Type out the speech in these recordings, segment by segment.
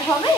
আর হবে!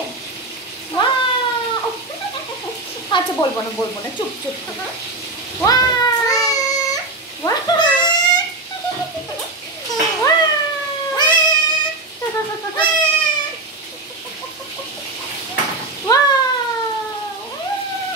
আচ্ছা বলব না বলব না, চুপ চুপ!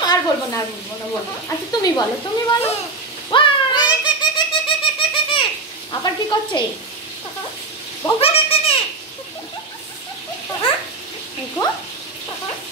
আর বলব না, আর বলব না, বলব আচ্ছা তুমি বলো তুমি বলো! আবার কি করছে বলব? খুকু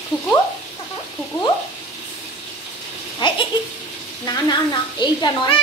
খুকু খুকু এই, এই, এই। না না না এইটা নয়।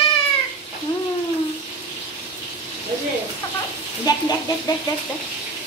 দেখ দেখ দেখ দেখ দেখ দেখ।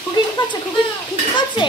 খুকি কি করছে খুকি কি করছে।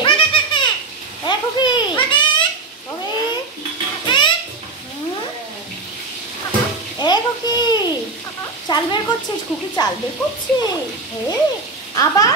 এ খুকি। খুকি। এ খুকি। চাল বের করছিস? খুকি চাল বের করছে। এ আবার?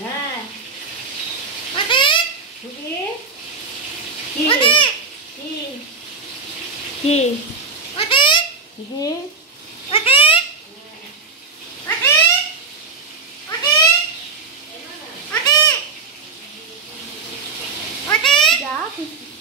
হ্যাঁ। খুকি। কি? 예. 예. 자, 보시죠.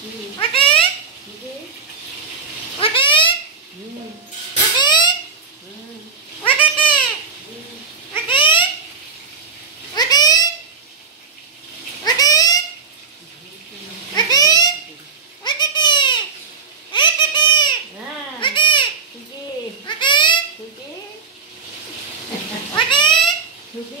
母鸡，母鸡，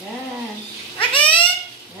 嗯。母鸡，嗯。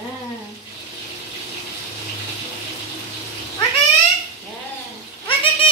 母鸡，嗯。母鸡鸡，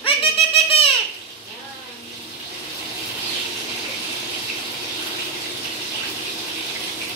母鸡鸡鸡鸡，嗯。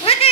母鸡。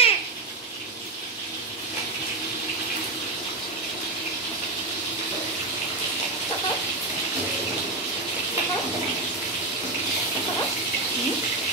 嗯。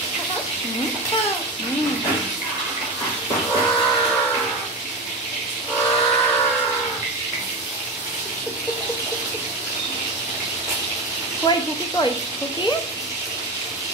কই খুকি কই খুকি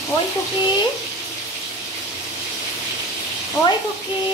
ওই খুকি ওই খুকি